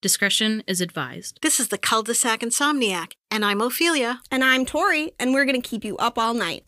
Discretion is advised. This is the Cul-de-sac Insomniac, and I'm Ophelia. And I'm Tori, and we're going to keep you up all night.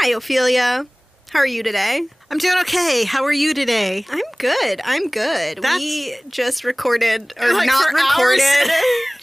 Hi, Ophelia. How are you today? I'm doing okay. How are you today? I'm good. I'm good. That's- we just recorded, or Like not recorded.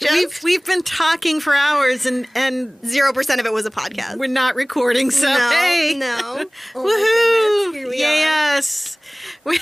we've we've been talking for hours, and and zero percent of it was a podcast. we're not recording. So no, hey, no. Oh woohoo! we yes. We-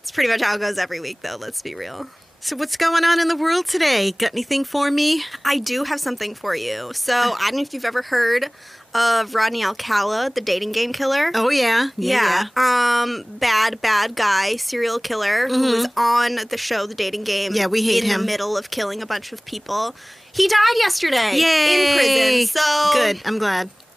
It's pretty much how it goes every week, though. Let's be real. so what's going on in the world today? Got anything for me? I do have something for you. So uh. I don't know if you've ever heard of Rodney Alcala, the dating game killer. Oh yeah, yeah. yeah. Um, bad, bad guy, serial killer who was on the show The Dating Game. Mm-hmm. Yeah, we hate in him. the middle of killing a bunch of people. He died yesterday Yay! in prison. So Good. I'm glad.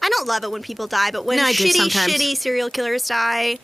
I don't love it when people die, but when No, shitty, shitty serial killers die,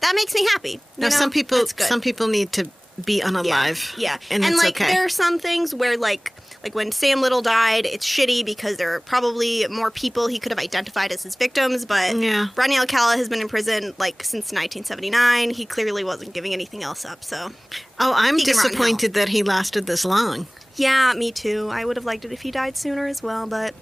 that makes me happy. No, some people some people need to be unalive. Yeah, and, and, it's like okay. there are some things where like like when Sam Little died, it's shitty because there are probably more people he could have identified as his victims. But Yeah. Rodney Alcala has been in prison like since 1979. He clearly wasn't giving anything else up. So oh, I'm he can rot in hell. disappointed that he lasted this long. yeah, me too. I would have liked it if he died sooner as well, but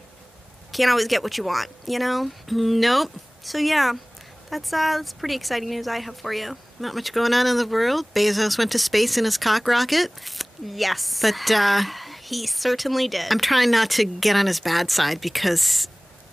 can't always get what you want, you know. Nope. So yeah, that's uh that's pretty exciting news I have for you. Not much going on in the world. Bezos went to space in his cock rocket, Yes, but uh, he certainly did. I'm trying not to get on his bad side because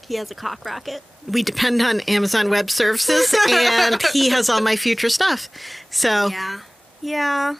he has a cock rocket. we depend on Amazon Web Services and he has all my future stuff. So Yeah. Yeah.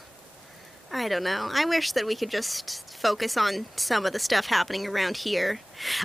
I don't know. I wish that we could just focus on some of the stuff happening around here.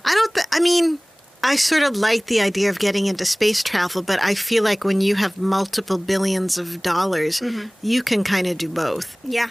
I don't. Th- I mean, I sort of like the idea of getting into space travel, but I feel like when you have multiple billions of dollars, mm-hmm. you can kind of do both. Yeah.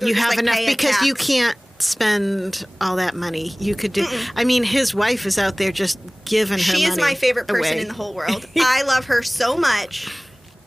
Or you have like, enough because you can't spend all that money. You could do. I mean, his wife is out there just giving her. She is my favorite person away. in the whole world. I love her so much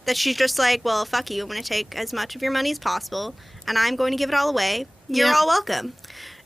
that she's just like, well, fuck you. I'm going to take as much of your money as possible and I'm going to give it all away. You're Yeah. all welcome.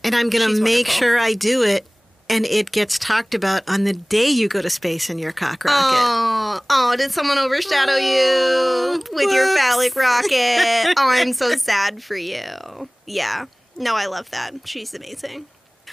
And I'm going to make wonderful. sure I do it, and it gets talked about on the day you go to space in your cock rocket. Oh, oh, did someone overshadow you oh, with your whoops. phallic rocket? oh, I'm so sad for you. Yeah. No, I love that. She's amazing.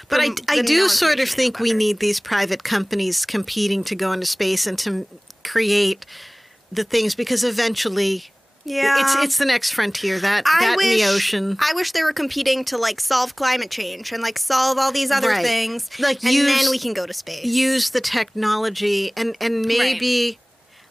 But I, from I do sort of think we her. need these private companies competing to go into space and to create the things because eventually Yeah. it's it's the next frontier that I that wish, in the ocean I wish they were competing to like solve climate change and like solve all these other Right. things. Like, and use- then we can go to space. use the technology and and maybe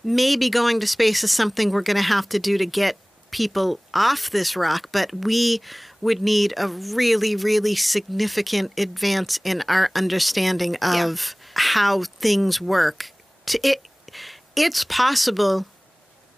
maybe going to space is something we're going to have to do to get people off this rock but we would need a really really significant advance in our understanding Yeah. of how things work to it it's possible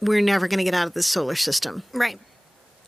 we're never going to get out of this solar system right.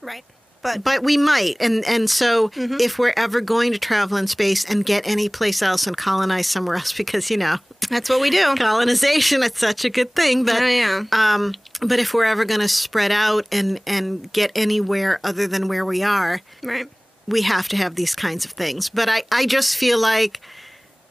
Right. But but we might and and so Mm-hmm. if we're ever going to travel in space and get any place else and colonize somewhere else because you know that's what we do. colonization it's such a good thing but Oh, yeah. um but if we're ever going to spread out and and get anywhere other than where we are Right. we have to have these kinds of things but i i just feel like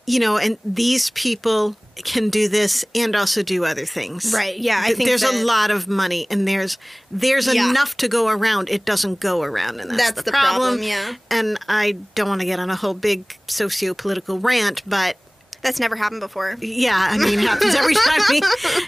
you know and these people can do this and also do other things Right, yeah, I think there's a lot of money and there's there's Yeah. enough to go around it doesn't go around and that's, That's the, the problem. problem, yeah. and i don't want to get on a whole big socio-political rant but That's never happened before. yeah, I mean, it happens every time. We,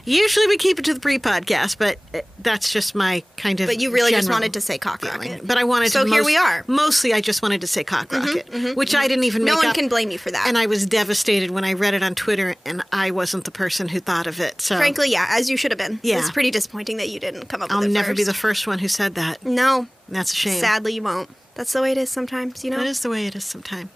usually we keep it to the pre-podcast, but uh, that's just my kind of. But you really just wanted to say cock feeling. rocket. But I wanted So to. here most- we are. Mm-hmm, Mostly, I just wanted to say cock rocket, which I didn't even No one up. can blame you for that. and I was devastated when I read it on Twitter, and I wasn't the person who thought of it. So Frankly, yeah, as you should have been. Yeah. It's pretty disappointing that you didn't come up I'll never be the first. first one who said that. No. That's a shame. Sadly, you won't. That's the way it is sometimes, you know? That is the way it is sometimes.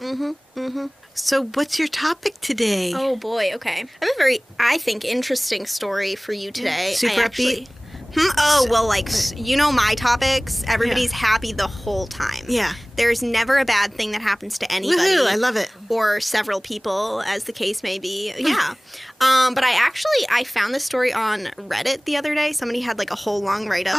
Mm-hmm. Mm-hmm. So, what's your topic today? Oh boy, okay. I have a very, I think, interesting story for you mm-hmm. today. Super I upbeat? actually- Hmm? Oh well, like you know my topics. Everybody's happy the whole time. Yeah. There's never a bad thing that happens to anybody. Woohoo! I love it. or several people, as the case may be. Yeah. um, but I actually I found this story on Reddit the other day. Somebody had like a whole long write up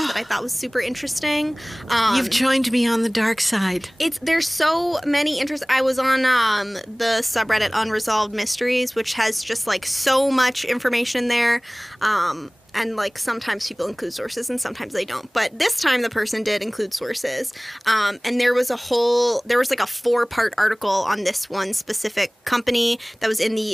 that I thought was super interesting. Um, You've joined me on the dark side. it's there's so many interest. I was on um, the subreddit Unresolved Mysteries, which has just like so much information there. Um, and like sometimes people include sources and sometimes they don't. But this time the person did include sources. Um, and there was a whole there was like a four part article on this one specific company that was in the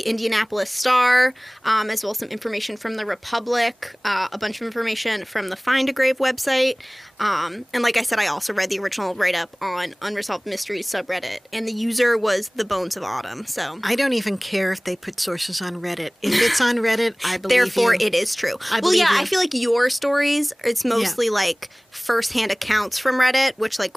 Indianapolis Star, um, as well as some information from the Republic, uh, a bunch of information from the Find a Grave website. Um, and like I said, I also read the original write up on Unresolved Mysteries subreddit, and the user was the Bones of Autumn. So I don't even care if they put sources on Reddit. If it's on Reddit, I believe therefore you. it is true. I well, yeah, you. I feel like your stories, it's mostly like first-hand accounts from Reddit, which like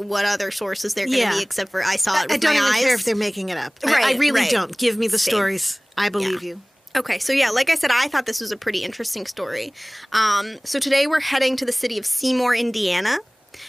what other sources there going to Yeah. be except for I saw it with I don't my even eyes. care if they're making it up. I- I, really right. don't. Give me the Same. stories. I believe Yeah. you. Okay, so yeah, like I said, I thought this was a pretty interesting story. Um, so today we're heading to the city of Seymour, Indiana,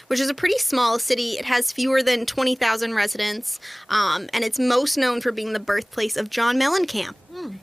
which is a pretty small city. It has fewer than 20,000 residents, um, and it's most known for being the birthplace of John Mellencamp,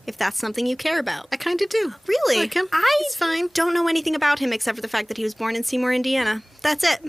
if that's something you care about. I kind of do. Really? Like him. I He's fine. don't know anything about him except for the fact that he was born in Seymour, Indiana. That's it.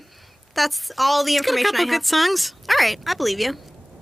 That's all the Got a information couple I have. good songs. All right, I believe you.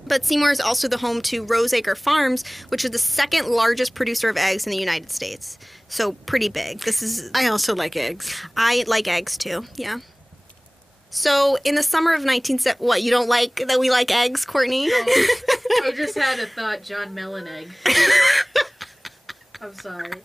But Seymour is also the home to Roseacre Farms, which is the second largest producer of eggs in the United States. So pretty big. This is I also like eggs. I like eggs too. Yeah. So in the summer of 1970, what you don't like that we like eggs, Courtney? I just had a thought, John Melon egg. I'm sorry.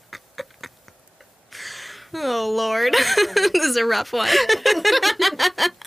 oh Lord, this is a rough one.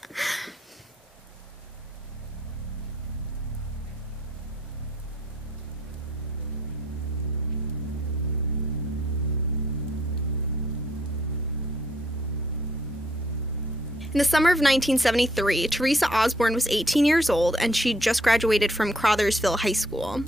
In the summer of 1973, Teresa Osborne was 18 years old and she'd just graduated from Crothersville High School.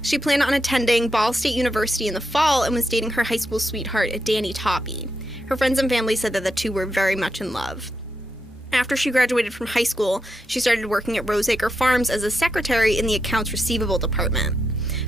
She planned on attending Ball State University in the fall and was dating her high school sweetheart, Danny Toppy. Her friends and family said that the two were very much in love. After she graduated from high school, she started working at Roseacre Farms as a secretary in the accounts receivable department.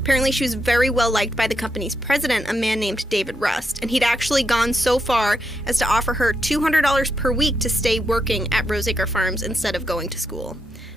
Apparently, she was very well liked by the company's president, a man named David Rust, and he'd actually gone so far as to offer her $200 per week to stay working at Roseacre Farms instead of going to school,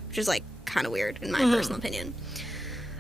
which is like kind of weird in my mm-hmm. personal opinion.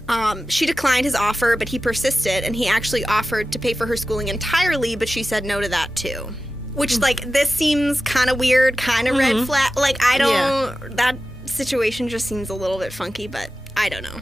Um, she declined his offer, but he persisted, and he actually offered to pay for her schooling entirely, but she said no to that too. Which, mm. like, this seems kind of weird, kind of red mm-hmm. flag. Like, I don't. That situation just seems a little bit funky, but I don't know.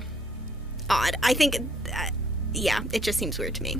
Odd. I think. Uh, yeah, it just seems weird to me.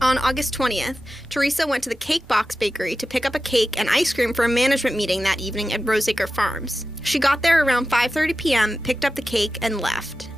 On August 20th, Teresa went to the Cake Box Bakery to pick up a cake and ice cream for a management meeting that evening at Roseacre Farms. She got there around 5:30 p.m., picked up the cake, and left.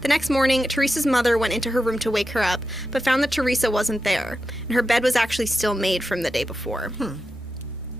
The next morning, Teresa's mother went into her room to wake her up, but found that Teresa wasn't there, and her bed was actually still made from the day before.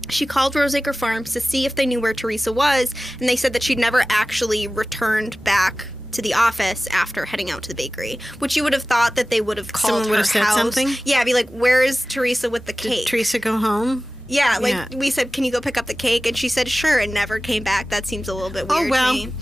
She called Roseacre Farms to see if they knew where Teresa was, and they said that she'd never actually returned back to the office after heading out to the bakery. Which you would have thought that they would have called Someone would her have said house. something? Yeah, be like, "Where is Teresa with the Did cake?" Teresa go home? yeah, like Yeah. we said, "Can you go pick up the cake?" And she said, "Sure," and never came back. That seems a little bit Oh, weird well. to me.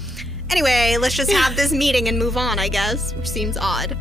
Anyway, let's just have this meeting and move on, I guess, which seems odd.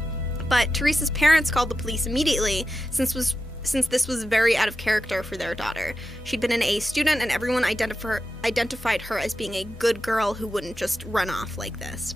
But Teresa's parents called the police immediately since was since this was very out of character for their daughter. She'd been an A student and everyone identif- identified her as being a good girl who wouldn't just run off like this.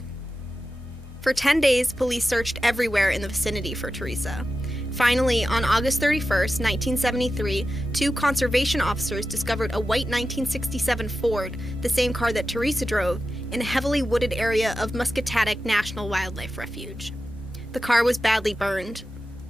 For 10 days, police searched everywhere in the vicinity for Teresa. Finally, on August 31st, 1973, two conservation officers discovered a white 1967 Ford, the same car that Teresa drove, in a heavily wooded area of Muscatatuck National Wildlife Refuge. The car was badly burned.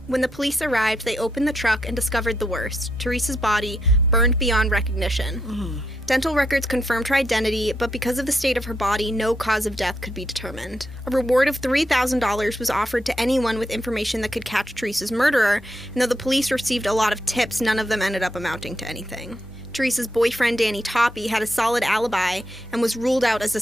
When the police arrived, they opened the truck and discovered the worst Teresa's body burned beyond recognition. Mm. Dental records confirmed her identity, but because of the state of her body, no cause of death could be determined. A reward of $3,000 was offered to anyone with information that could catch Teresa's murderer, and though the police received a lot of tips, none of them ended up amounting to anything. Teresa's boyfriend, Danny Toppy, had a solid alibi and was ruled out as a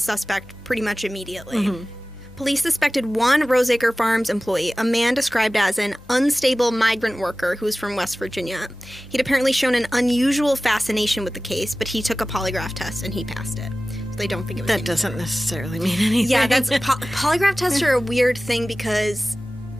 suspect pretty much immediately. Mm-hmm. Police suspected one Roseacre Farms employee, a man described as an unstable migrant worker who was from West Virginia. He'd apparently shown an unusual fascination with the case, but he took a polygraph test and he passed it. So they don't think it was That doesn't necessarily mean anything. yeah, that's po- polygraph tests are a weird thing because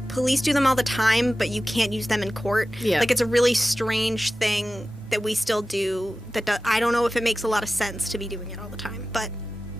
police do them all the time, but you can't use them in court. Yeah. like it's a really strange thing that we still do. That do- I don't know if it makes a lot of sense to be doing it all the time, but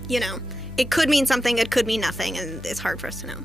you know, it could mean something, it could mean nothing, and it's hard for us to know.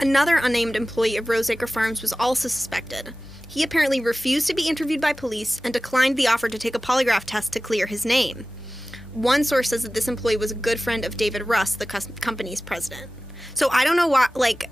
Another unnamed employee of Roseacre Farms was also suspected. He apparently refused to be interviewed by police and declined the offer to take a polygraph test to clear his name. One source says that this employee was a good friend of David Rust, the company's president. So I don't know why, like,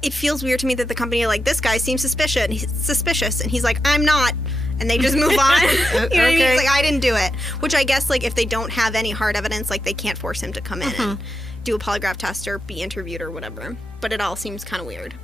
it feels weird to me that the company like this guy seems suspicious. He's suspicious, and he's like, I'm not, and they just move on. you know what I mean? It's like I didn't do it. Which I guess, like, if they don't have any hard evidence, like they can't force him to come in and mm-hmm. do a polygraph test or be interviewed or whatever. But it all seems kind of weird.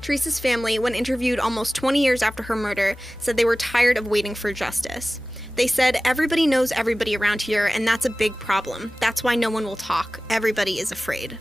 Teresa's family, when interviewed almost 20 years after her murder, said they were tired of waiting for justice. They said, Everybody knows everybody around here, and that's a big problem. That's why no one will talk. Everybody is afraid.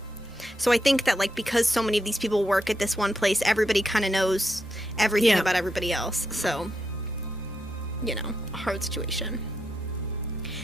So I think that, like, because so many of these people work at this one place, everybody kind of knows everything Yeah. about everybody else. So, you know, a hard situation.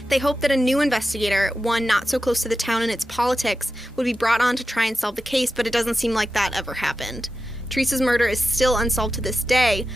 They hoped that a new investigator, one not so close to the town and its politics, would be brought on to try and solve the case, but it doesn't seem like that ever happened. Teresa's murder is still unsolved to this day,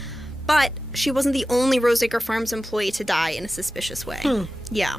but she wasn't the only Roseacre Farms employee to die in a suspicious way. Hmm. Yeah.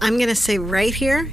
I'm going to say right here.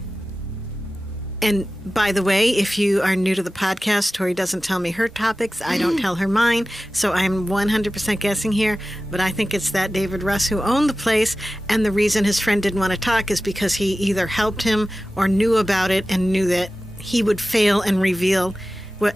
And by the way, if you are new to the podcast, Tori doesn't tell me her topics. I don't mm-hmm. tell her mine. So I'm 100% guessing here. But I think it's that David Rust who owned the place. And the reason his friend didn't want to talk is because he either helped him or knew about it and knew that he would fail and reveal what.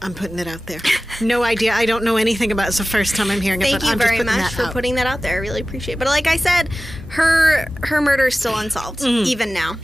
I'm putting it out there. No idea. I don't know anything about it. It's the first time I'm hearing it. Thank you I'm very much for out. putting that out there. I really appreciate it. But like I said, her her murder is still unsolved, mm-hmm. even now.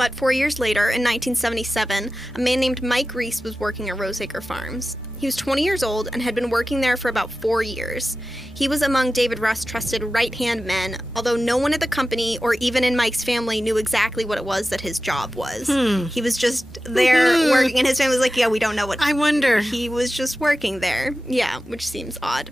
But four years later, in 1977, a man named Mike Reese was working at Roseacre Farms. He was 20 years old and had been working there for about four years. He was among David Rust's trusted right hand men, although no one at the company or even in Mike's family knew exactly what it was that his job was. Hmm. He was just there working, and his family was like, Yeah, we don't know what I wonder. he was just working there. Yeah, which seems odd.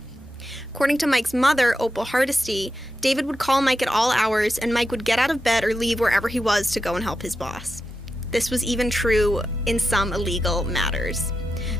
According to Mike's mother, Opal Hardesty, David would call Mike at all hours, and Mike would get out of bed or leave wherever he was to go and help his boss. This was even true in some illegal matters.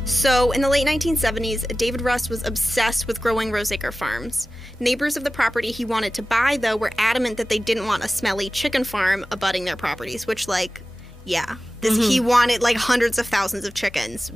So, in the late 1970s, David Rust was obsessed with growing Roseacre Farms. Neighbors of the property he wanted to buy, though, were adamant that they didn't want a smelly chicken farm abutting their properties, which, like, yeah, this, he mm-hmm. wanted like hundreds of thousands of chickens.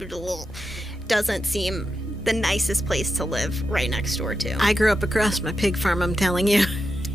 Doesn't seem the nicest place to live right next door to. I grew up across my pig farm, I'm telling you.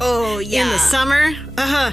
oh yeah, In the summer, uh huh.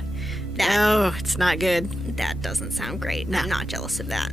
that Oh, it's not good. that doesn't sound great. I'm not jealous of that.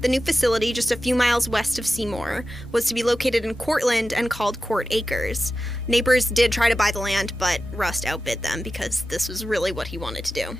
The new facility, just a few miles west of Seymour, was to be located in Cortland and called Court Acres. Neighbors did try to buy the land, but Rust outbid them because this was really what he wanted to do.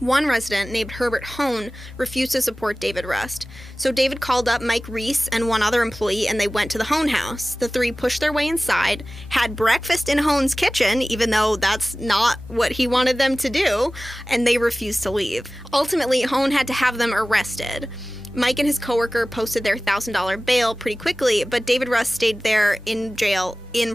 One resident named Herbert Hone refused to support David Rust, so David called up Mike Reese and one other employee and they went to the Hone house. The three pushed their way inside, had breakfast in Hone's kitchen, even though that's not what he wanted them to do, and they refused to leave. Ultimately, Hone had to have them arrested. Mike and his coworker posted their $1,000 bail pretty quickly, but David Rust stayed there in jail in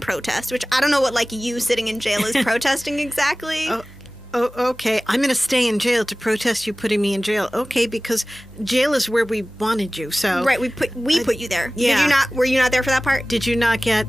protest, which I don't know what like you sitting in jail is protesting exactly. Oh, Oh, okay. I'm going to stay in jail to protest you putting me in jail. Okay, because jail is where we wanted you. So, Right, we put we put you there. Yeah. Did you not? Were you not there for that part? did you not get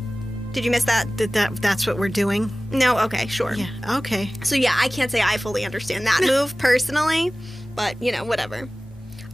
Did you miss that? that? That that's what we're doing. No. Okay, sure. Yeah. Okay. So yeah, I can't say I fully understand that move personally, but you know, whatever.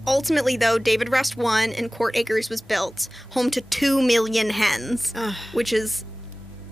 Ultimately, though, David Rust won and Court Acres was built, home to two million hens, Ugh. which is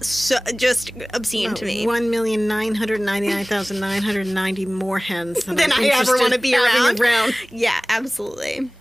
so, just obscene to me. One million nine hundred ninety nine thousand nine hundred ninety more hens than, than I'm ever want to be having around. Yeah, absolutely.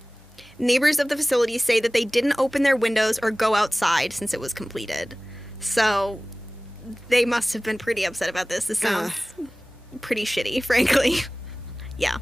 Neighbors of the facility say that they didn't open their windows or go outside since it was completed. So they must have been pretty upset about this. This sounds pretty shitty, frankly. yeah.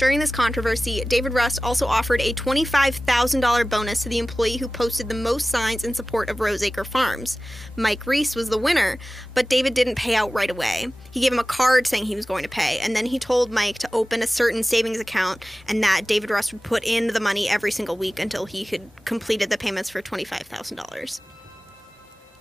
During this controversy, David Rust also offered a $25,000 bonus to the employee who posted the most signs in support of Roseacre Farms. Mike Reese was the winner, but David didn't pay out right away. He gave him a card saying he was going to pay, and then he told Mike to open a certain savings account and that David Rust would put in the money every single week until he had completed the payments for $25,000.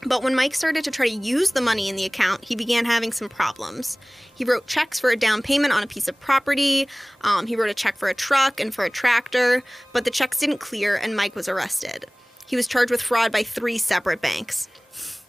But when Mike started to try to use the money in the account, he began having some problems. He wrote checks for a down payment on a piece of property, um, he wrote a check for a truck and for a tractor, but the checks didn't clear and Mike was arrested. He was charged with fraud by three separate banks.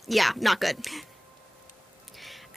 Yeah, not good.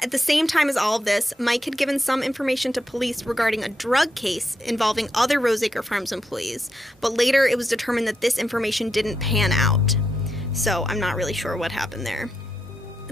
At the same time as all of this, Mike had given some information to police regarding a drug case involving other Roseacre Farms employees, but later it was determined that this information didn't pan out so I'm not really sure what happened there.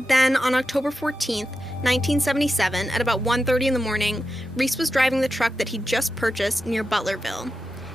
Then on October 14th, 1977, at about 1:30 in the morning, Reese was driving the truck that he'd just purchased near Butlerville.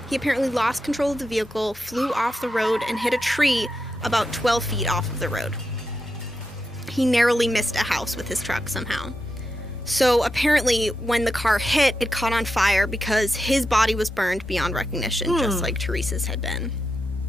He apparently lost control of the vehicle, flew off the road, and hit a tree about 12 feet off of the road. He narrowly missed a house with his truck somehow. So apparently, when the car hit, it caught on fire because his body was burned beyond recognition, just hmm. like Teresa's had been.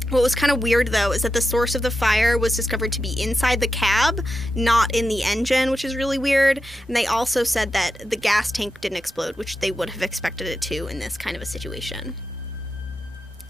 What was kind of weird though is that the source of the fire was discovered to be inside the cab, not in the engine, which is really weird. And they also said that the gas tank didn't explode, which they would have expected it to in this kind of a situation.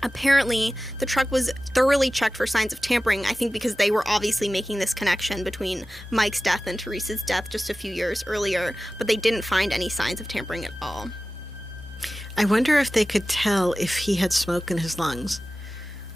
Apparently, the truck was thoroughly checked for signs of tampering, I think because they were obviously making this connection between Mike's death and Teresa's death just a few years earlier, but they didn't find any signs of tampering at all. I wonder if they could tell if he had smoke in his lungs.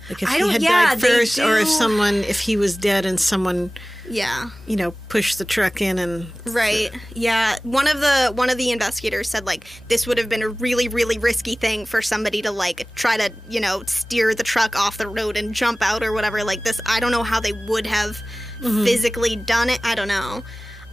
Like if I he don't- had yeah, died first, or if someone, if he was dead and someone, Yeah. you know, pushed the truck in and Right. Yeah. One of the one of the investigators said like this would have been a really really risky thing for somebody to like try to, you know, steer the truck off the road and jump out or whatever like this. I don't know how they would have physically done it. I don't know.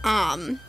Um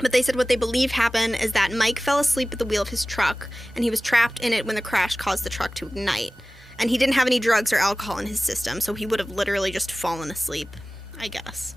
but they said what they believe happened is that Mike fell asleep at the wheel of his truck and he was trapped in it when the crash caused the truck to ignite. And he didn't have any drugs or alcohol in his system, so he would have literally just fallen asleep, I guess.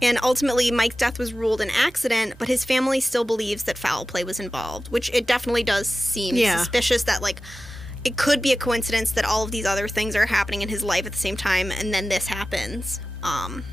And ultimately, Mike's death was ruled an accident, but his family still believes that foul play was involved, which it definitely does seem Yeah. suspicious that, like, it could be a coincidence that all of these other things are happening in his life at the same time, and then this happens. Um,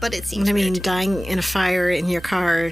but it seems I mean, dying in a fire in your car.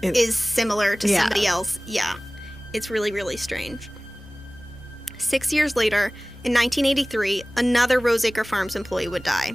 It, is similar to Yeah. somebody else. Yeah, it's really, really strange. Six years later, in 1983, another Roseacre Farms employee would die.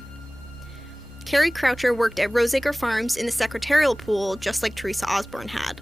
Carrie Croucher worked at Roseacre Farms in the secretarial pool just like Teresa Osborne had.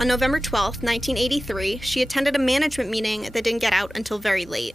On November 12, 1983, she attended a management meeting that didn't get out until very late.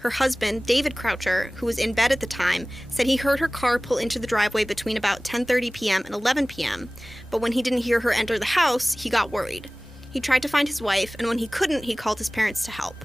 Her husband, David Croucher, who was in bed at the time, said he heard her car pull into the driveway between about 10:30 p.m. and 11 p.m. But when he didn't hear her enter the house, he got worried. He tried to find his wife, and when he couldn't, he called his parents to help.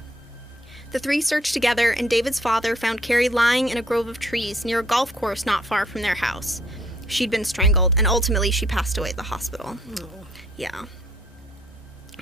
The three searched together, and David's father found Carrie lying in a grove of trees near a golf course not far from their house. She'd been strangled, and ultimately she passed away at the hospital. Yeah.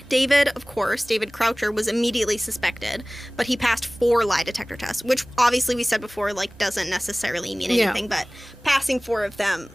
David, of course, David Croucher was immediately suspected, but he passed four lie detector tests, which obviously we said before, like, doesn't necessarily mean anything, Yeah. but passing four of them,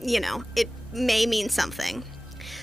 you know, it may mean something.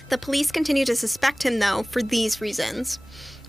The police continue to suspect him, though, for these reasons.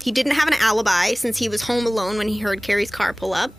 He didn't have an alibi since he was home alone when he heard Carrie's car pull up.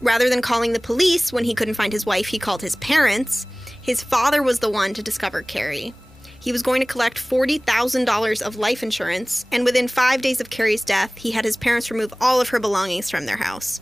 Rather than calling the police when he couldn't find his wife, he called his parents. His father was the one to discover Carrie. He was going to collect $40,000 of life insurance, and within five days of Carrie's death, he had his parents remove all of her belongings from their house.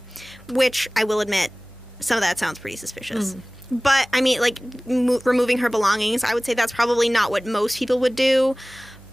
Which, I will admit, some of that sounds pretty suspicious. Mm. But, I mean, like, mo- removing her belongings, I would say that's probably not what most people would do.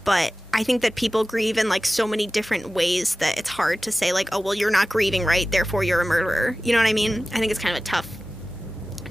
But I think that people grieve in, like, so many different ways that it's hard to say, like, oh, well, you're not grieving, right? Therefore, you're a murderer. You know what I mean? I think it's kind of a tough,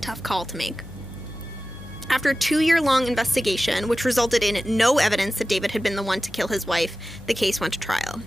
tough call to make. After a two year long investigation, which resulted in no evidence that David had been the one to kill his wife, the case went to trial.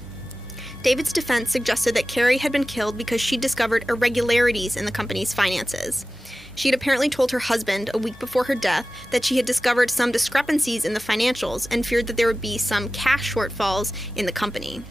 David's defense suggested that Carrie had been killed because she discovered irregularities in the company's finances. She had apparently told her husband a week before her death that she had discovered some discrepancies in the financials and feared that there would be some cash shortfalls in the company.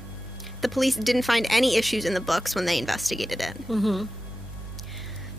The police didn't find any issues in the books when they investigated it. Mm-hmm.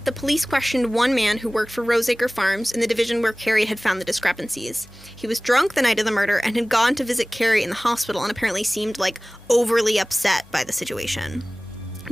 The police questioned one man who worked for Roseacre Farms in the division where Carrie had found the discrepancies. He was drunk the night of the murder and had gone to visit Carrie in the hospital and apparently seemed like overly upset by the situation.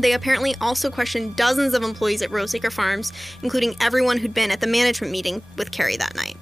They apparently also questioned dozens of employees at Roseacre Farms, including everyone who'd been at the management meeting with Carrie that night.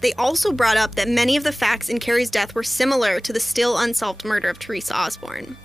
They also brought up that many of the facts in Carrie's death were similar to the still unsolved murder of Teresa Osborne.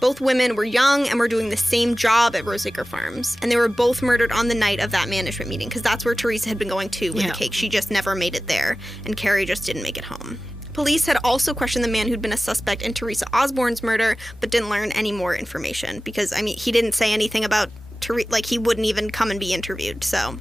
Both women were young and were doing the same job at Roseacre Farms, and they were both murdered on the night of that management meeting because that's where Teresa had been going to with Yeah. the cake. She just never made it there, and Carrie just didn't make it home. Police had also questioned the man who'd been a suspect in Teresa Osborne's murder, but didn't learn any more information because I mean he didn't say anything about Teresa. Like he wouldn't even come and be interviewed, so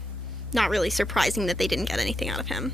not really surprising that they didn't get anything out of him.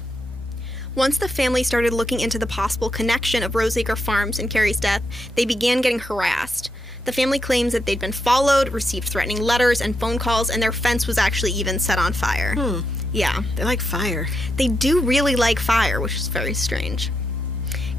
Once the family started looking into the possible connection of Roseacre Farms and Carrie's death, they began getting harassed. The family claims that they'd been followed, received threatening letters and phone calls, and their fence was actually even set on fire. Hmm. Yeah, They like fire. they do really like fire, which is very strange.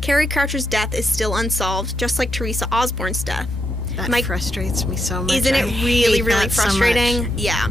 Carrie Croucher's death is still unsolved, just like Teresa Osborne's death. That Mike- frustrates me so much. Isn't I it really, really that so frustrating? yeah.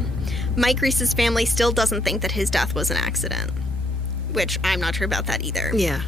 Mike Reese's family still doesn't think that his death was an accident, which I'm not sure about that either. yeah.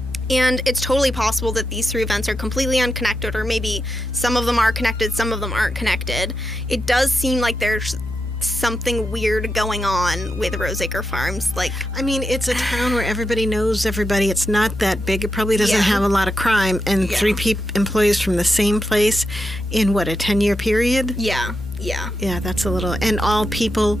And it's totally possible that these three events are completely unconnected, or maybe some of them are connected, some of them aren't connected. It does seem like there's something weird going on with Roseacre Farms. Like, I mean, it's a town where everybody knows everybody. It's not that big. It probably doesn't Yeah. have a lot of crime. And Yeah. three peop employees from the same place in what, a 10 year period? yeah, yeah, Yeah, that's a little. And all people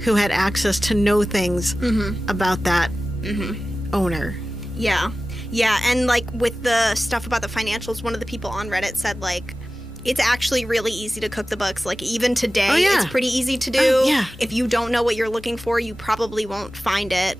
who had access to know things Mm-hmm. about that owner. yeah, yeah. And like with the stuff about the financials, one of the people on Reddit said, like, it's actually really easy to cook the books. Like, even today, Oh, yeah. it's pretty easy to oh, do. Oh, yeah. If you don't know what you're looking for, you probably won't find it.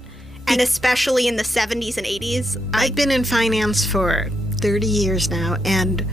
And especially in the 70s and 80s. I've been in finance for 30 years now, and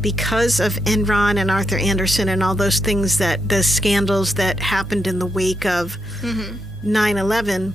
because of Enron and Arthur Andersen and all those things that the scandals that happened in the wake of mm-hmm. 9 11,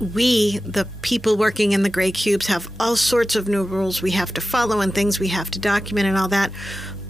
we, the people working in the gray cubes, have all sorts of new rules we have to follow and things we have to document and all that.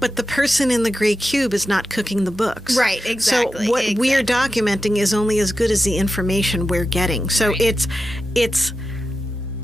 But the person in the gray cube is not cooking the books. Right, exactly, So what we're documenting is only as good as the information we're getting. So Right. it's it's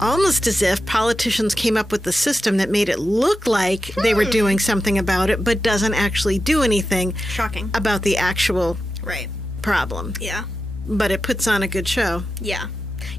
almost as if politicians came up with the system that made it look like they were hmm. doing something about it, but doesn't actually do anything Shocking. about the actual Right. problem. Yeah. But it puts on a good show. Yeah.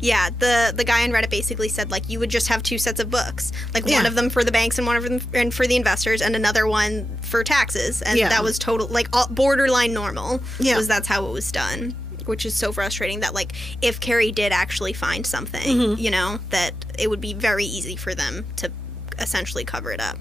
Yeah, the the guy on Reddit basically said like you would just have two sets of books, like one of them for the banks and one of them and for the investors, and another one for taxes, and Yeah. that was total like all, borderline normal. Yeah. was that's how it was done, which is so frustrating that like if Carrie did actually find something, Mm-hmm. you know, that it would be very easy for them to essentially cover it up.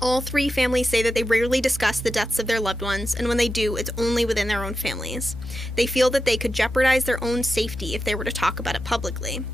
All three families say that they rarely discuss the deaths of their loved ones, and when they do, it's only within their own families. They feel that they could jeopardize their own safety if they were to talk about it publicly.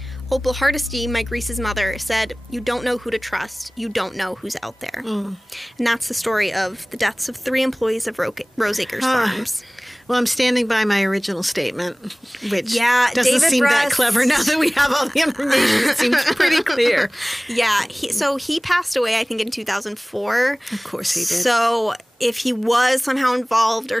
Opal Hardesty, Mike Reese's mother, said, You don't know who to trust. You don't know who's out there. And that's the story of the deaths of three employees of Ro- Roseacres Ah. Farms. Well, I'm standing by my original statement, which Yeah, doesn't David seem that clever now that we have all the information. It seems pretty clear. Yeah, he, so he passed away, I think, in 2004. Of course he did. So if he was somehow involved or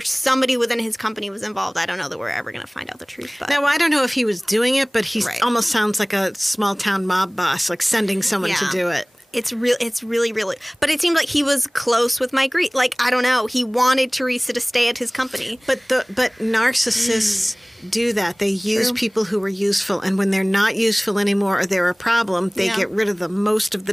somebody within his company was involved, I don't know that we're ever going to find out the truth. But Now, I don't know if he was doing it, but he Right. almost sounds like a small town mob boss, like sending someone to do it. It's real. It's really, really. But it seemed like he was close with Mike Reed. Like I don't know, he wanted Teresa to stay at his company. But the but narcissists do that. They use True. people who are useful, and when they're not useful anymore or they're a problem, they Yeah. get rid of them most of the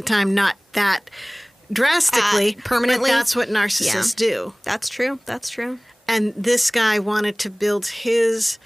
time. Not that drastically, Uh, permanently? But that's what narcissists do. That's true. That's true. And this guy wanted to build his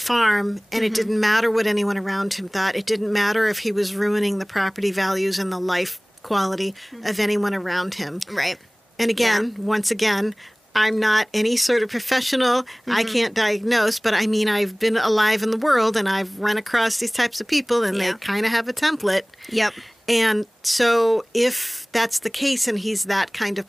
farm, and Mm-hmm. it didn't matter what anyone around him thought. It didn't matter if he was ruining the property values and the life quality Mm-hmm. of anyone around him. Right. And again, once again, I'm not any sort of professional. I Mm-hmm. can't diagnose, but I mean, I've been alive in the world and I've run across these types of people and Yeah. they kind of have a template. Yep. And so, if that's the case and he's that kind of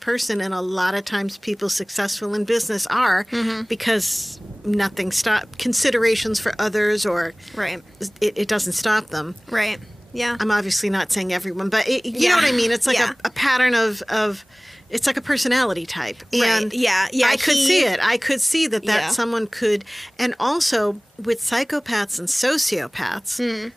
person, and a lot of times people successful in business are Mm-hmm. because nothing stop considerations for others or Right. it, it doesn't stop them. Right. Yeah. I'm obviously not saying everyone, but it, you Yeah. know what I mean. It's like Yeah. a, a pattern of of It's like a personality type. And Right. Yeah. Yeah. I could see it. I could see that that Yeah. someone could, and also with psychopaths and sociopaths.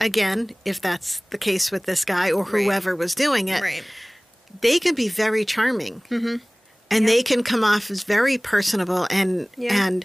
Again, if that's the case with this guy or Hmm. Right. whoever was doing it, Right. they can be very charming, mm-hmm. and they can come off as very personable. And Yeah. and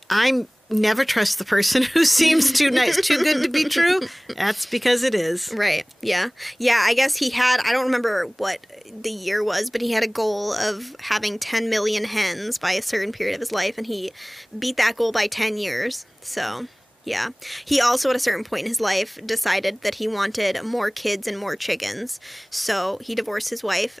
I'm never trust the person who seems too nice, too good to be true. That's because it is. Right. Yeah. Yeah. I guess he had, I don't remember what the year was, but he had a goal of having 10 million hens by a certain period of his life, and he beat that goal by 10 years. So, yeah. He also, at a certain point in his life, decided that he wanted more kids and more chickens. So he divorced his wife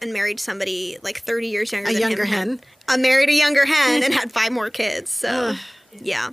and married somebody like 30 years younger A than younger him. hen. Uh, married a younger hen and had five more kids. So, yeah.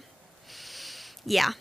Yeah.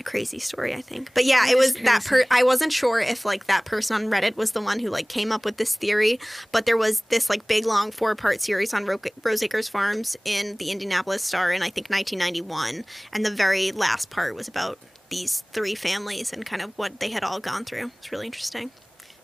A crazy story, I think. But yeah, it was that per I wasn't sure if like that person on Reddit was the one who like came up with this theory, but there was this like big long four-part series on Ro- Rose Acres Farms in the Indianapolis Star in I think 1991, and the very last part was about these three families and kind of what they had all gone through. It's really interesting.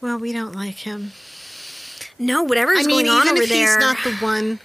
Well, we don't like him. No, whatever's I mean, going on even over if there. he's not the one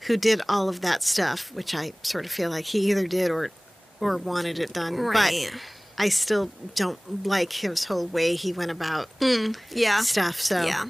who did all of that stuff, which I sort of feel like he either did or or wanted it done. Right. But I still don't like his whole way he went about yeah. stuff. So Yeah.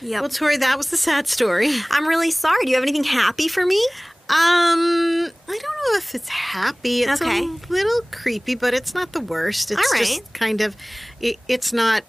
Yep. Well, Tori, that was the sad story. I'm really sorry. Do you have anything happy for me? Um, I don't know if it's happy. It's Okay. a little creepy, but it's not the worst. It's just kind of, it, it's not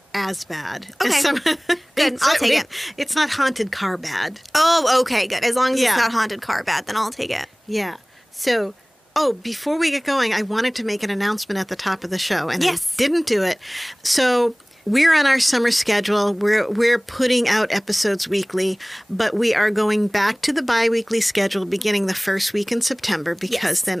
as bad. as Okay. some- Good. it's- I'll take it. It's not haunted car bad. Oh, okay, good. As long as Yeah. it's not haunted car bad, then I'll take it. Yeah. So, oh, before we get going, I wanted to make an announcement at the top of the show, and Yes. I didn't do it. So. We're on our summer schedule. We're we're putting out episodes weekly, but we are going back to the bi-weekly schedule beginning the first week in September because Yes. then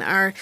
our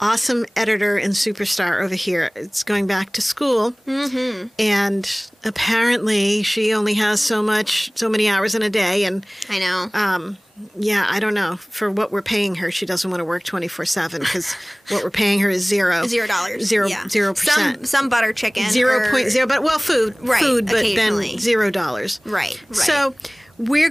awesome editor and superstar over here. It's going back to school. Mm-hmm. And apparently she only has so much so many hours in a day and I know. um, yeah, I don't know. For what we're paying her, she doesn't want to work twenty four seven because what we're paying her is zero, Zero dollars. zero, Yeah. zero Some percent, some butter chicken. zero point zero. But well, food, Right, food, but then zero dollars. Right. Right. So we're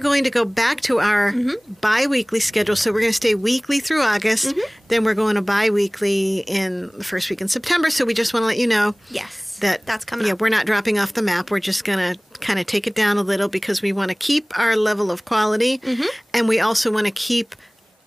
going to go back to our Mm-hmm. bi-weekly schedule. So we're going to stay weekly through August. Mm-hmm. Then we're going to bi-weekly in the first week in September. So we just want to let you know yes, that that's coming yeah, up. we're not dropping off the map. We're just gonna kind of take it down a little because we want to keep our level of quality, Mm-hmm. and we also want to keep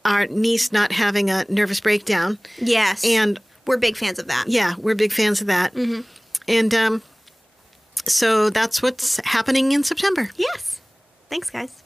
our niece not having a nervous breakdown. Yes. And we're big fans of that. yeah, we're big fans of that. Mm-hmm. And um, so that's what's happening in September. Yes. Thanks, guys.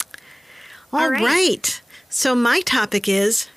All right. right. So my topic is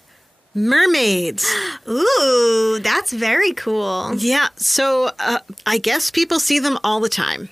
mermaids. Ooh, that's very cool. yeah. So uh, I guess people see them all the time.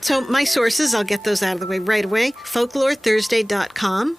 So my sources, I'll get those out of the way right away. FolkloreThursday.com,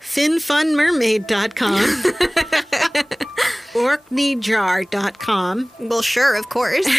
blog.finfunmermaid.com, Orkneyjar.com, Well, sure, of course.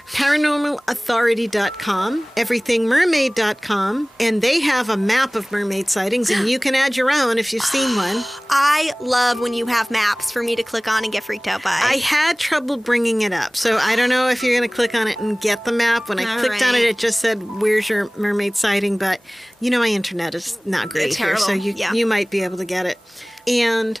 paranormalauthority.com, everythingmermaid.com, and they have a map of mermaid sightings, and you can add your own if you've seen one. I love when you have maps for me to click on and get freaked out by. I had trouble bringing it up, so I don't know if you're going to click on it and get the map. When I All clicked on it, it just said, "Where's your mermaid sighting?" But you know, my internet is not great here, so you yeah. you might be able to get it. And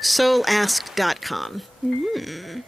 soulask.com. Hmm.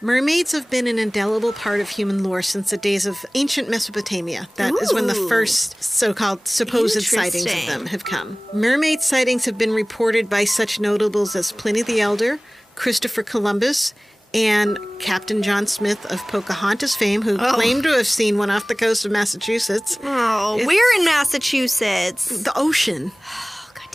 Mermaids have been an indelible part of human lore since the days of ancient Mesopotamia. That is when the first so called supposed sightings of them have come. Mermaid sightings have been reported by such notables as Pliny the Elder, Christopher Columbus, and Captain John Smith of Pocahontas fame, who Oh. claimed to have seen one off the coast of Massachusetts. oh, It's- we're in Massachusetts. The ocean.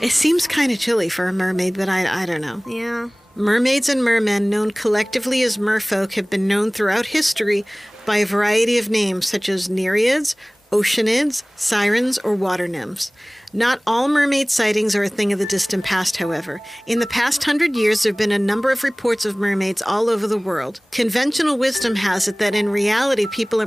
It seems kind of chilly for a mermaid, but I, I don't know. Yeah. Mermaids and mermen, known collectively as merfolk, have been known throughout history by a variety of names such as nereids, oceanids, sirens, or water nymphs. Not all mermaid sightings are a thing of the distant past, however. In the past hundred years, there have been a number of reports of mermaids all over the world. Conventional wisdom has it that in reality, people are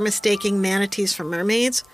mistaking manatees for mermaids,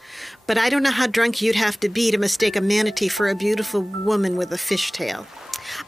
but I don't know how drunk you'd have to be to mistake a manatee for a beautiful woman with a fishtail.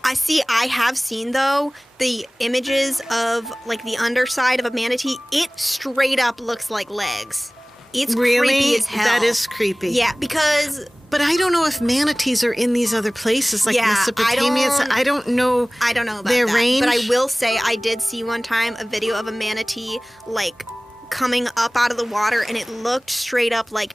I see. I have seen though the images of like the underside of a manatee. It straight up looks like legs. It's Really? creepy as hell. That is creepy. Yeah, because But I don't know if manatees are in these other places like Yeah, I Mesopotamia. so don't- I don't know. I don't know about Their that. range? But I will say I did see one time a video of a manatee like coming up out of the water and it looked straight up like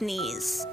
knees.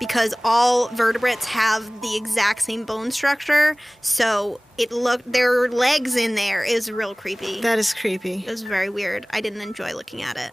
Because all vertebrates have the exact same bone structure, so it looked were legs in there. Was real creepy. That is creepy. It was very weird. I didn't enjoy looking at it.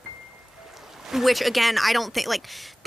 Which again, I don't think like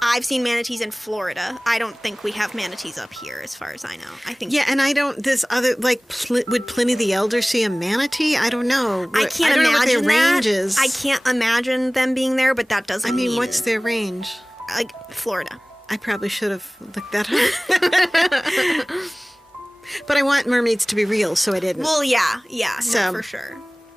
I've seen manatees in Florida. I don't think we have manatees up here, as far as I know. I think Yeah, and I don't. This other like, Pl- would Pliny the Elder see a manatee? I don't know. I can't what imagine their that. I can't imagine them being there, but that doesn't. I mean, what's their range? like Florida? I probably should have looked that up. but I want mermaids to be real, so I didn't. Well, yeah, yeah, So- no, for sure.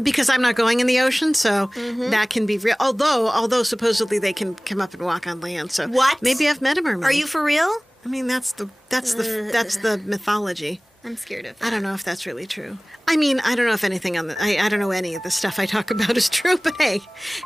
Because I'm not going in the ocean, so Mm-hmm. that can be real. Although, although supposedly they can come up and walk on land. So What? Maybe I've met a mermaid. Are you for real? I mean, that's the that's the that's the mythology. I'm scared of. I don't know if that's really true. I mean, I don't know if anything on the. I, I don't know any of the stuff I talk about is true, but hey,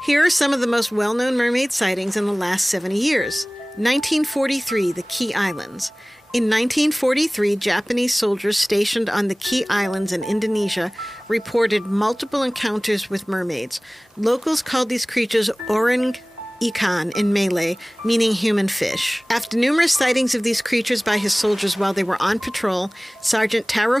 here are some of the most well known mermaid sightings in the last 70 years. 1943, the Kei Islands. In 1943, Japanese soldiers stationed on the Kei Islands in Indonesia reported multiple encounters with mermaids. Locals called these creatures orang ikan in Malay, meaning human fish. After numerous sightings of these creatures by his soldiers while they were on patrol, Sergeant Taro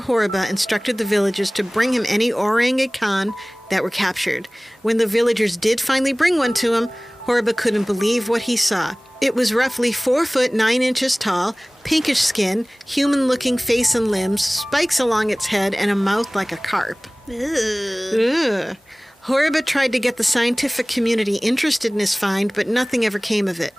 Horiba instructed the villagers to bring him any orang ikan that were captured. When the villagers did finally bring one to him, Horiba couldn't believe what he saw. It was roughly four foot nine inches tall, pinkish skin, human looking face and limbs, spikes along its head, and a mouth like a carp. Ugh. Horiba tried to get the scientific community interested in his find, but nothing ever came of it.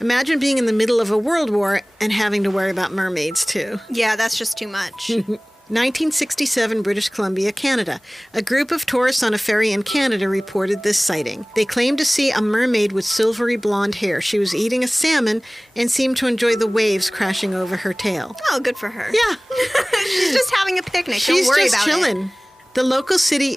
Imagine being in the middle of a world war and having to worry about mermaids, too. Yeah, that's just too much. 1967, British Columbia, Canada. A group of tourists on a ferry in Canada reported this sighting. They claimed to see a mermaid with silvery blonde hair. She was eating a salmon and seemed to enjoy the waves crashing over her tail. oh, good for her. Yeah. she's just having a picnic. She's Don't worry just about chilling. it. The local city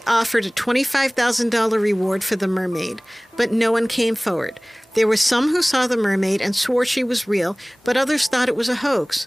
offered a $25,000 reward for the mermaid, but no one came forward. There were some who saw the mermaid and swore she was real, but others thought it was a hoax.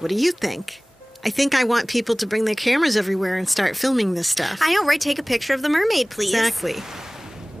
What do you think? I think I want people to bring their cameras everywhere and start filming this stuff. I know, right? Take a picture of the mermaid, please. Exactly.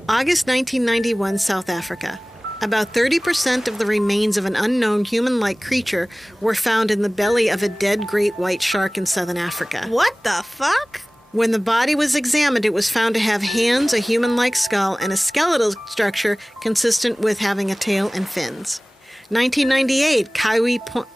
August 1991, South Africa. About 30% of the remains of an unknown human like creature were found in the belly of a dead great white shark in southern Africa. What the fuck? When the body was examined, it was found to have hands, a human like skull, and a skeletal structure consistent with having a tail and fins. 1998, Kaiwi Point.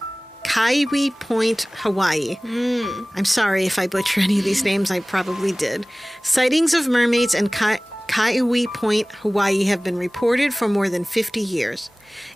Kaiwi Point, Hawaii. Hmm. I'm sorry if I butcher any of these names, I probably did. Sightings of mermaids in Kai- Kaiwi Point, Hawaii have been reported for more than 50 years.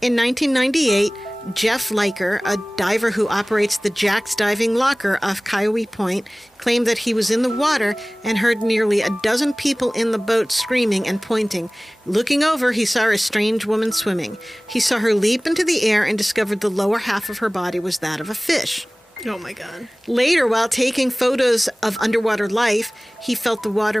In 1998, Jeff Leicher, a diver who operates the Jack's Diving Locker off Kiowa Point, claimed that he was in the water and heard nearly a dozen people in the boat screaming and pointing. Looking over, he saw a strange woman swimming. He saw her leap into the air and discovered the lower half of her body was that of a fish. Oh my god. Later, while taking photos of underwater life, he felt the water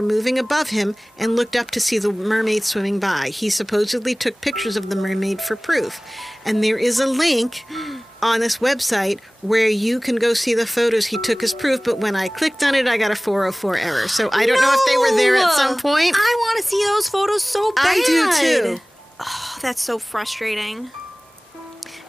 moving above him and looked up to see the mermaid swimming by. He supposedly took pictures of the mermaid for proof. And there is a link on this website where you can go see the photos he took as proof, but when I clicked on it, I got a 404 error. So I don't know if they were there at some point. I want to see those photos so bad. I do too. Oh, that's so frustrating.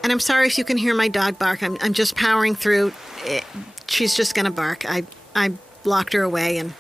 And I'm sorry if you can hear my dog bark. I'm, I'm just powering through. It, she's just going to bark. I, I blocked her away and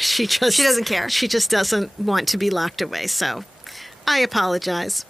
she just She doesn't care. She just doesn't want to be locked away. So I apologize.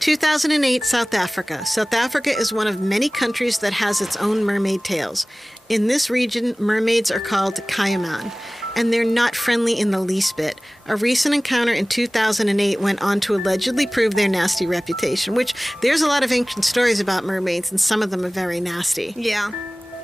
2008 South Africa. South Africa is one of many countries that has its own mermaid tales. In this region, mermaids are called Kaaiman. And they're not friendly in the least bit. A recent encounter in 2008 went on to allegedly prove their nasty reputation, which there's a lot of ancient stories about mermaids, and some of them are very nasty. Yeah.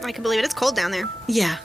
I can believe it. It's cold down there. Yeah.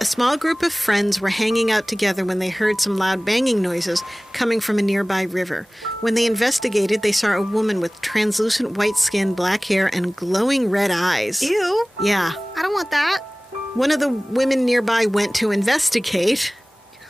A small group of friends were hanging out together when they heard some loud banging noises coming from a nearby river. When they investigated, they saw a woman with translucent white skin, black hair, and glowing red eyes. Ew. Yeah. I don't want that. One of the women nearby went to investigate,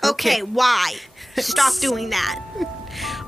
Okay, why? Stop doing that.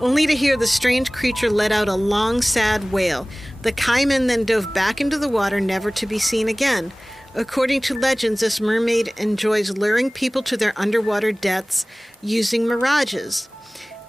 only to hear the strange creature let out a long, sad wail. The Kaaiman then dove back into the water, never to be seen again. According to legends, this mermaid enjoys luring people to their underwater deaths using mirages.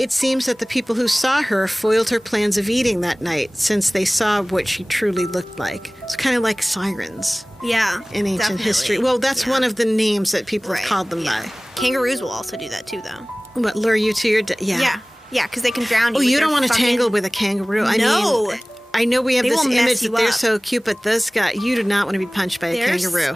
It seems that the people who saw her foiled her plans of eating that night, since they saw what she truly looked like. It's kind of like sirens Yeah. in ancient definitely. history. Well, that's Yeah. one of the names that people Right, have called them yeah. Kangaroos will also do that too, though. by. What lure you to your death? Yeah. Yeah. Yeah, because they can drown you. Oh, you don't want to fucking- tangle with a kangaroo. I No. mean, I know we have They this image that they're up. so cute, but this guy, you do not want to be punched by a They're kangaroo.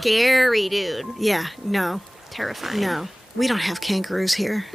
scary, dude. Yeah, no, Terrifying. no. We don't have kangaroos here.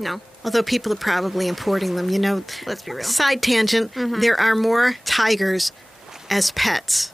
No. Although people are probably importing them, you know. Let's be real. Side tangent, mm-hmm. there are more tigers as pets,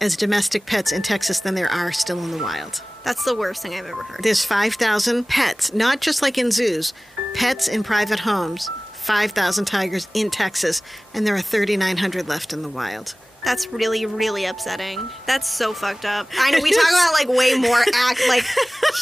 as domestic pets in Texas than there are still in the wild. That's the worst thing I've ever heard. There's 5,000 pets, not just like in zoos, pets in private homes. 5,000 tigers in Texas, and there are 3,900 left in the wild. That's really, really upsetting. That's so fucked up. I know we talk about like way more act like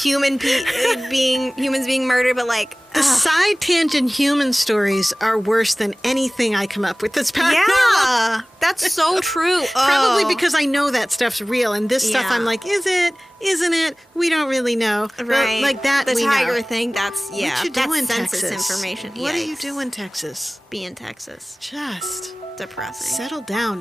human pe- being humans being murdered, but like The ugh. side tangent human stories are worse than anything I come up with that's paranormal. yeah, that's so true. Probably Oh. because I know that stuff's real, and this stuff Yeah. I'm like, is it? Isn't it? We don't really know. But right, like that, the we tiger know. thing. That's yeah, what you that's doing, census Texas? information. What are you Yikes. doing, Texas? Be in Texas. Just Depressing. settle down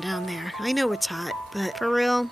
down there. I know it's hot, but For real.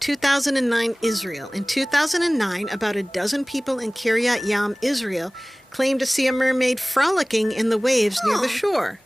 2009 Israel. In 2009, about a dozen people in Kiryat Yam, Israel, claimed to see a mermaid frolicking in the waves near Oh. the shore.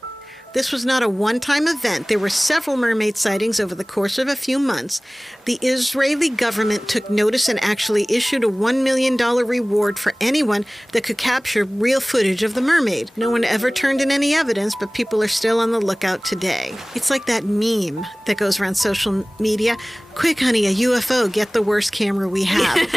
This was not a one time event. There were several mermaid sightings over the course of a few months. The Israeli government took notice and actually issued a $1 million reward for anyone that could capture real footage of the mermaid. No one ever turned in any evidence, but people are still on the lookout today. It's like that meme that goes around social media. Quick, honey, a UFO, get the worst camera we have.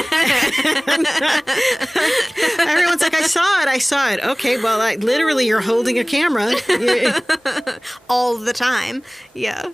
Everyone's like, I saw it, I saw it. Okay, well, I, literally, you're holding a camera. All the time. Yeah.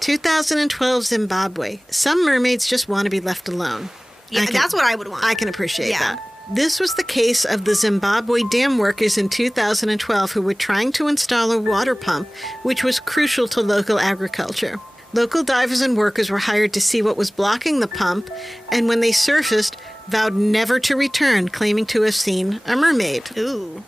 2012 Zimbabwe. Some mermaids just want to be left alone. Yeah, can- that's what I would want. I can appreciate Yeah. that. This was the case of the Zimbabwe dam workers in 2012 who were trying to install a water pump, which was crucial to local agriculture. Local divers and workers were hired to see what was blocking the pump, and when they surfaced, vowed never to return, claiming to have seen a mermaid. Ooh.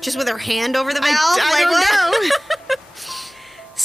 Just with her hand over the valve? I, I Like, don't what? know.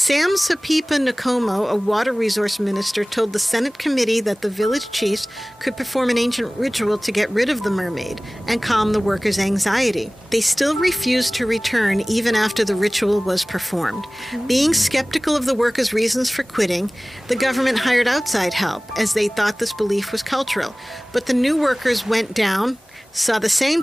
Sam Sipepa Nkomo, a water resource minister, told the Senate committee that the village chiefs could perform an ancient ritual to get rid of the mermaid and calm the workers' anxiety. They still refused to return even after the ritual was performed. Being skeptical of the workers' reasons for quitting, the government hired outside help as they thought this belief was cultural. But the new workers went down, saw the same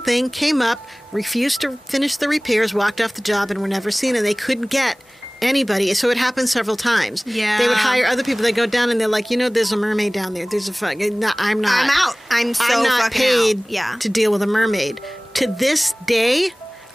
thing, came up, refused to finish the repairs, walked off the job, and were never seen, and they couldn't get anybody. So it happened several times. Yeah. They would hire other people. They go down and they're like, you know, there's a mermaid down there. There's a fuck. No, I'm not. I'm out. I'm so I'm not paid out. Yeah. to deal with a mermaid. To this day,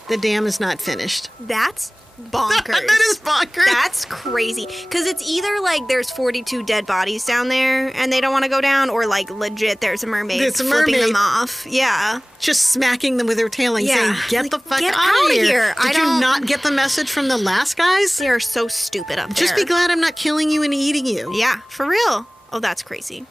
the dam is not finished. That's bonkers. that is bonkers. That's crazy. Because it's either like there's 42 dead bodies down there and they don't want to go down, or like legit there's a mermaid There's a flipping mermaid. them off. Yeah. just smacking them with her tail and Yeah. saying, "Get Like, the fuck get out, outta of here!" here. I Did you not get the message from the last guys? They are so stupid up Just there. Just be glad I'm not killing you and eating you. Yeah, for real. Oh, that's crazy.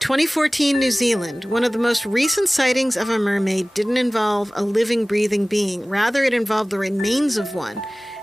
2014 New Zealand. One of the most recent sightings of a mermaid didn't involve a living, breathing being. Rather, it involved the remains of one.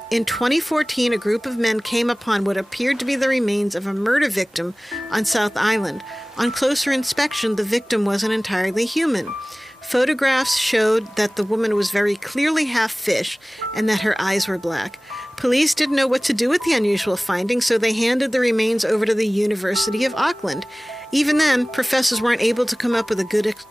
In 2014, a group of men came upon what appeared to be the remains of a murder victim on South Island. On closer inspection, the victim wasn't entirely human. Photographs showed that the woman was very clearly half fish and that her eyes were black. Police didn't know what to do with the unusual finding, so they handed the remains over to the University of Auckland. Even then, professors weren't able to come up with a good ex-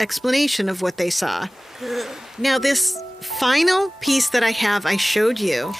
explanation of what they saw. Now, this final piece that I have, I showed you.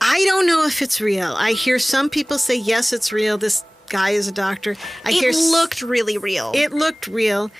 I don't know if it's real. I hear some people say, yes, it's real. This guy is a doctor. I hear It s- looked really real. it looked real.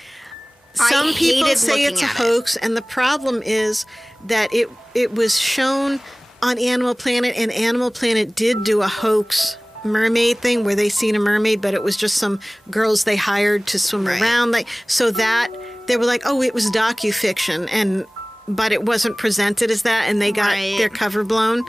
Some people say it's a at it. hoax, and the problem is that it it was shown on Animal Planet, and Animal Planet did do a hoax mermaid thing where they seen a mermaid, but it was just some girls they hired to swim Right. around. Like so that they were like, oh, it was docufiction, and but it wasn't presented as that, and they got Right. their cover blown.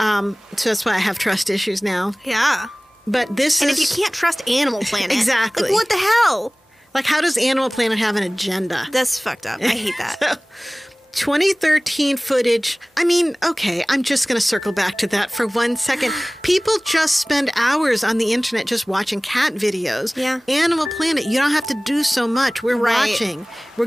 Um, so that's why I have trust issues now. yeah. But this And is if you can't trust Animal Planet, Exactly. Like, what the hell? like, how does Animal Planet have an agenda? That's fucked up. I hate that. 2013 footage. I mean, okay, I'm just going to circle back to that for one second. People just spend hours on the internet just watching cat videos. Yeah. Animal Planet, you don't have to do so much. We're Right. watching. We're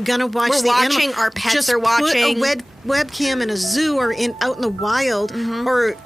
going to watch We're the animal- watching, our pets just are watching. Put a web, webcam in a zoo or in out in the wild Mm-hmm. or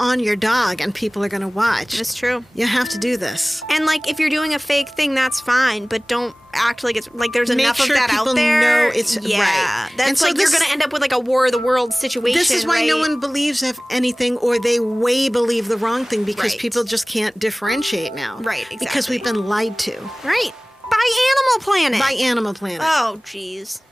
on your dog and people are going to watch. It's true. you have to do this. And like, if you're doing a fake thing, that's fine, but don't act like it's like there's Make enough sure of that out people there. know it's- yeah. right. That's And so like you're gonna end up with like a War of the World situation. This is why no one believes if anything, or they way believe the wrong thing because Right. people just can't differentiate now. Right, Exactly. Because we've been lied to right by Animal Planet. by Animal Planet. oh, jeez.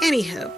Anywho,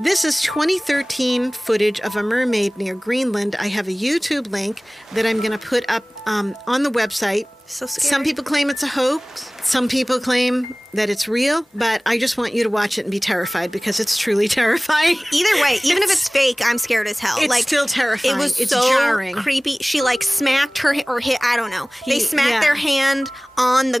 this is 2013 footage of a mermaid near Greenland. I have a YouTube link that I'm going to put up um, on the website. So. Some people claim it's a hoax. Some people claim that it's real. But I just want you to watch it and be terrified because it's truly terrifying. Either way, even if it's fake, I'm scared as hell. It's like still terrifying. It was It's so jarring. creepy. She like smacked her or hit. I don't know. They smacked yeah. their hand on the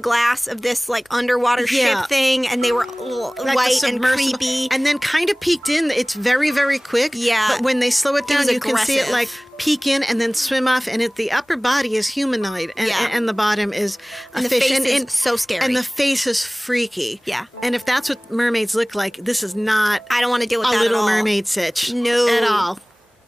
glass of this like underwater Yeah. ship thing, and they were all like white and creepy. and then kind of peeked in. It's very, very quick. Yeah. But when they slow it down, was you can see it like peek in and then swim off. And it, the upper body is humanoid, and, Yeah. and the bottom is a And fish. and, and- so scary. And the face is freaky. Yeah. And if that's what mermaids look like, this is not I don't want to deal with a that Little at all. Mermaid sitch. No. At all.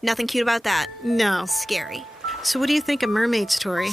Nothing cute about that. No. Scary. So, what do you think of Mermaid Story?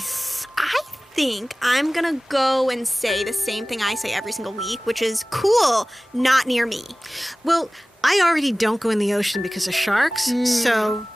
I think I'm gonna go and say the same thing I say every single week, which is cool, not near me. Well, I already don't go in the ocean because of sharks. So, mm.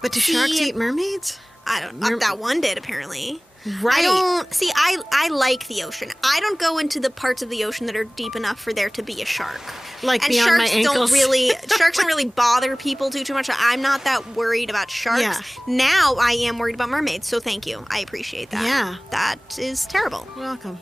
but do sharks. See- eat mermaids? I don't. know. Mer- that one did apparently. Right. I don't see. I I like the ocean. I don't go into the parts of the ocean that are deep enough for there to be a shark. Like and beyond my sharks ankles. don't really sharks don't really bother people too too much. I'm not that worried about sharks. Yeah. Now I am worried about mermaids. So thank you. I appreciate that. Yeah. That is terrible. Welcome.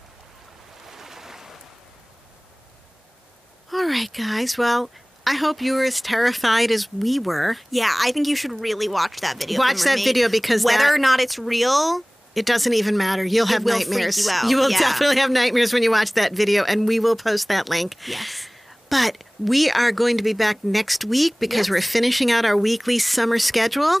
All right, guys. Well, I hope you were as terrified as we were. Yeah, I think you should really watch that video. Watch that video because whether that- or not it's real, It doesn't even matter. You'll have nightmares. you out, will yeah. definitely have nightmares when you watch that video, and we will post that link. yes. But we are going to be back next week because Yes. Mm-hmm. we're finishing out our weekly summer schedule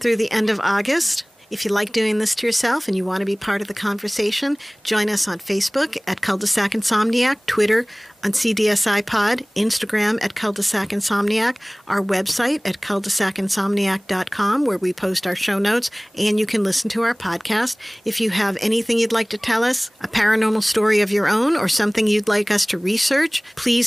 through the end of August. If you like doing this to yourself and you want to be part of the conversation, join us on Facebook at Cul-de-sac Insomniac, Twitter on CDSI Pod, Instagram at Cul-de-sac Insomniac, our website at cul-de-sacinsomniac.com where we post our show notes and you can listen to our podcast. If you have anything you'd like to tell us, a paranormal story of your own or something you'd like us to research, please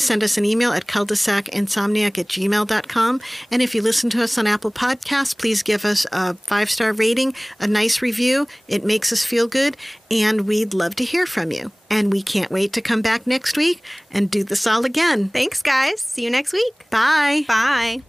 send us an email at cul-de-sacinsomniac at gmail.com. And if you listen to us on Apple Podcasts, please give us a five-star rating, a nice review. It makes us feel good and we'd love to hear from you. And we can't wait to come back next week and do this all again. Thanks, guys. See you next week. Bye. Bye.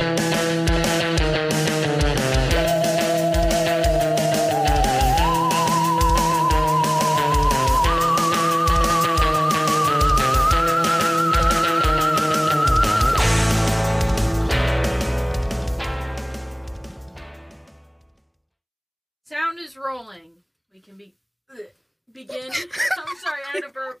Begin. I'm sorry, I had a burp.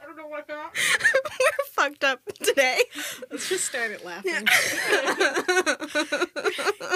I don't know what that. We're fucked up today. Let's just start it laughing.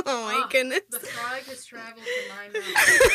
oh my Ah, goodness. The frog has traveled to my mouth.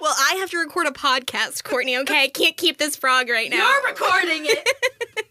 Well, I have to record a podcast, Courtney, okay? I can't keep this frog right now. You're recording it.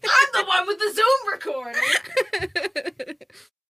I'm the one with the Zoom recorder.